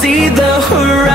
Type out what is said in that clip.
see the horizon